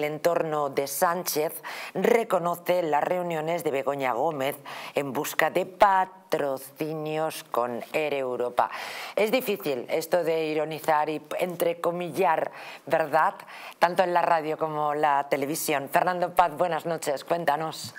El entorno de Sánchez reconoce las reuniones de Begoña Gómez en busca de patrocinios con Air Europa. Es difícil esto de ironizar y entrecomillar, ¿verdad? Tanto en la radio como la televisión. Fernando Paz, buenas noches, cuéntanos.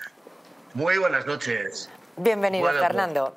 Muy buenas noches. Bienvenido, Fernando.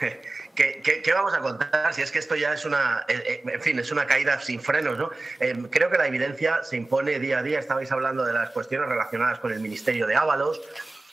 ¿Qué, vamos a contar? Si es que esto ya es una, eh, eh, en fin, es una caída sin frenos, ¿no? Eh, creo que la evidencia se impone día a día. Estabais hablando de las cuestiones relacionadas con el Ministerio de Ábalos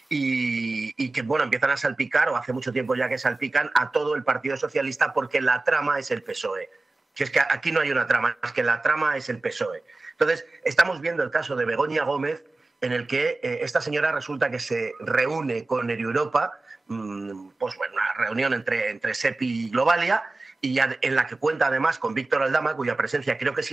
y, que, bueno, empiezan a salpicar, o hace mucho tiempo ya que salpican, a todo el Partido Socialista porque la trama es el PSOE. Si es que aquí no hay una trama, es que la trama es el PSOE. Entonces, estamos viendo el caso de Begoña Gómez, en el que esta señora resulta que se reúne con Europa Mm, pues bueno, una reunión entre, entre SEPI y Globalia, y en la que cuenta además con Víctor Aldama, cuya presencia creo que es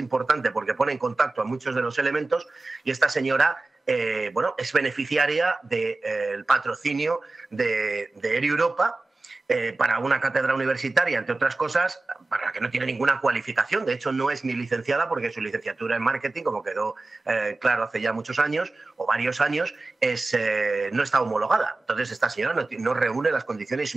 importante porque pone en contacto a muchos de los elementos, y esta señora eh, bueno, es beneficiaria del eh, patrocinio de, de Europa, eh, para una cátedra universitaria, entre otras cosas, para la que no tiene ninguna cualificación. De hecho, no es ni licenciada porque su licenciatura en marketing, como quedó eh, claro hace ya muchos años o varios años, es, eh, no está homologada. Entonces, esta señora no, no, reúne las condiciones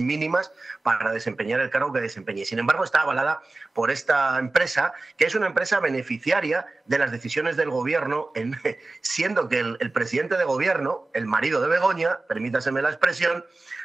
mínimas para desempeñar el cargo que desempeñe. Sin embargo, está avalada por esta empresa, que es una empresa beneficiaria de las decisiones del gobierno, en, siendo que el, el presidente de gobierno, el marido de Begoña, permítaseme la expresión,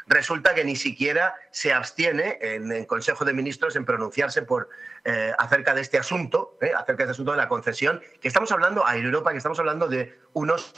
resulta que ni siquiera se abstiene en el Consejo de Ministros en pronunciarse por, eh, acerca de este asunto, eh, acerca de este asunto de la concesión, que estamos hablando a Europa, que estamos hablando de unos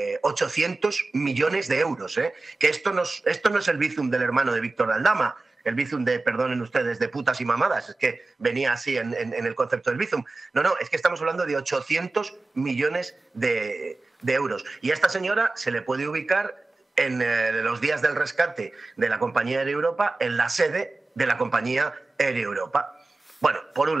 800 eh, millones de euros. Que esto no, esto no es el bizum del hermano de Víctor Aldama, el bizum de, perdonen ustedes, de putas y mamadas, es que venía así en, el concepto del bizum. No, no, es que estamos hablando de 800 millones de, de euros. Y a esta señora se le puede ubicar en eh, los días del rescate de la compañía Air Europa en la sede de la compañía Air Europa. Bueno, por un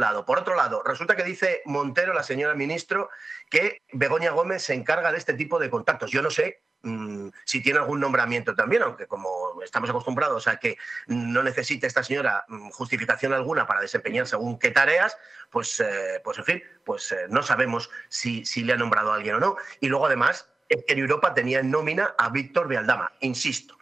lado. Por otro lado, resulta que dice Montero, la señora ministro, que Begoña Gómez se encarga de este tipo de contactos. Yo no sé mm, si tiene algún nombramiento también, aunque como estamos acostumbrados a que no necesite esta señora mm, justificación alguna para desempeñar según qué tareas, pues, eh, pues en fin, pues eh, no sabemos si, si le ha nombrado a alguien o no. Y luego además es que en Europa tenía en nómina a Víctor de Aldama, insisto.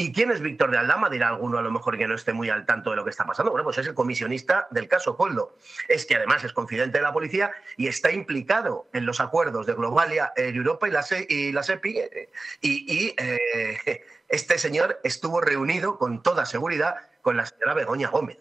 ¿Y quién es Víctor de Aldama? Dirá alguno a lo mejor que no esté muy al tanto de lo que está pasando. Bueno, pues es el comisionista del caso Coldo. Es que además es confidente de la policía y está implicado en los acuerdos de Globalia, Europa y la, y la SEPI. Eh, y, eh, este señor estuvo reunido con toda seguridad con la señora Begoña Gómez.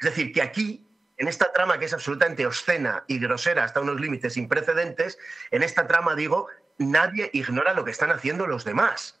Es decir, que aquí en esta trama que es absolutamente obscena y grosera hasta unos límites sin precedentes, en esta trama digo nadie ignora lo que están haciendo los demás.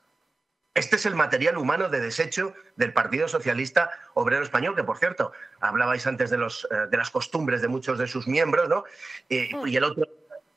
Este es el material humano de desecho del Partido Socialista Obrero Español, que por cierto, hablabais antes de, los, eh, de las costumbres de muchos de sus miembros, ¿no? Mm. y el otro,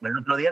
el otro día,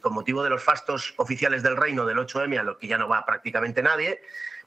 con motivo de los fastos oficiales del reino del 8M, a lo que ya no va prácticamente nadie,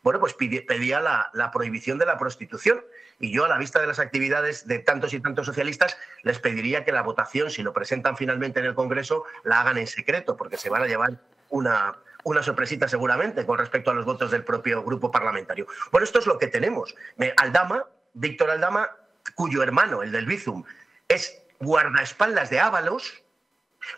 bueno, pues pedía la, la, prohibición de la prostitución. Y yo, a la vista de las actividades de tantos y tantos socialistas, les pediría que la votación, si lo presentan finalmente en el Congreso, la hagan en secreto, porque se van a llevar una, una sorpresita seguramente con respecto a los votos del propio grupo parlamentario. Bueno, esto es lo que tenemos. Aldama, Víctor Aldama, cuyo hermano, el del Bizum, es guardaespaldas de Ábalos.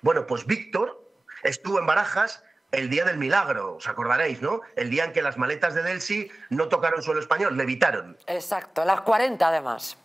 Bueno, pues Víctor estuvo en Barajas el día del milagro, os acordaréis, ¿no? El día en que las maletas de Delsi no tocaron suelo español, levitaron. Exacto, las 40 además.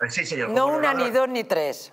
Eh, sí, señor. No una, ni dos, ni tres.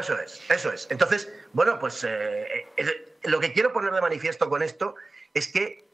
Eso es, eso es. Entonces, bueno, pues eh, eh, lo que quiero poner de manifiesto con esto es que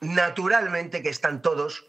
naturalmente que están todos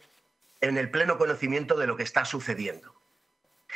en el pleno conocimiento de lo que está sucediendo.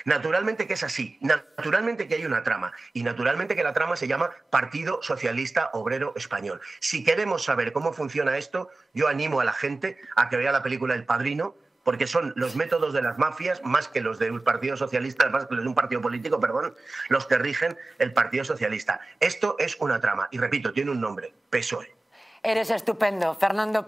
Naturalmente que es así, naturalmente que hay una trama y naturalmente que la trama se llama Partido Socialista Obrero Español. Si queremos saber cómo funciona esto, yo animo a la gente a que vea la película El Padrino, porque son los métodos de las mafias, más que los de un partido socialista, más que los de un partido político, perdón, los que rigen el Partido Socialista. Esto es una trama, y repito, tiene un nombre, PSOE. Eres estupendo, Fernando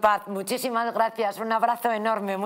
Paz. Muchísimas gracias, un abrazo enorme.